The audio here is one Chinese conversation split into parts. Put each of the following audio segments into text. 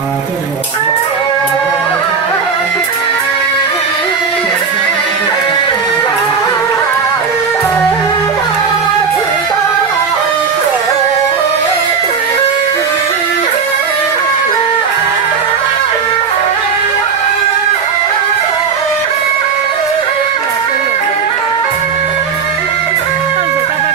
啊，这里。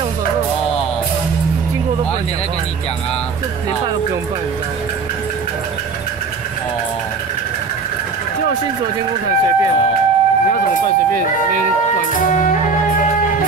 哦。经过都不能讲。跟你讲啊。就连拜都不用拜，你知道吗？哦。就新竹天空台随便、哦，你要怎么拜随便，随便。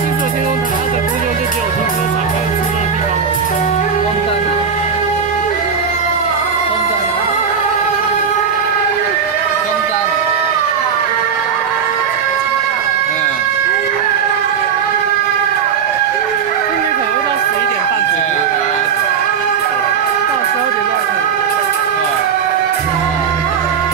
新竹天空台它的公用就只有这。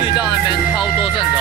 去到那边超多正的。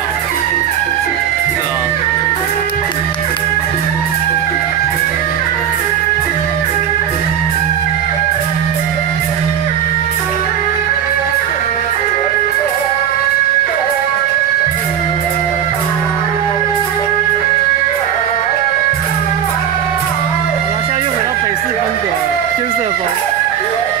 Estevão.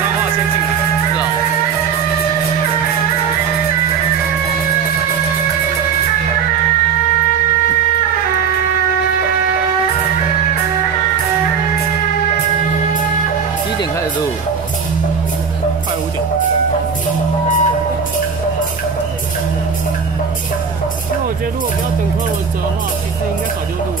我觉得如果不要等柯文哲的话其实应该早就录了。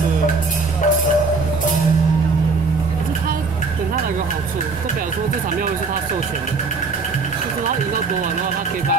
对。可是他等他来个好处就表示说这场庙会是他授权的。就是他赢到昨晚的话他可以把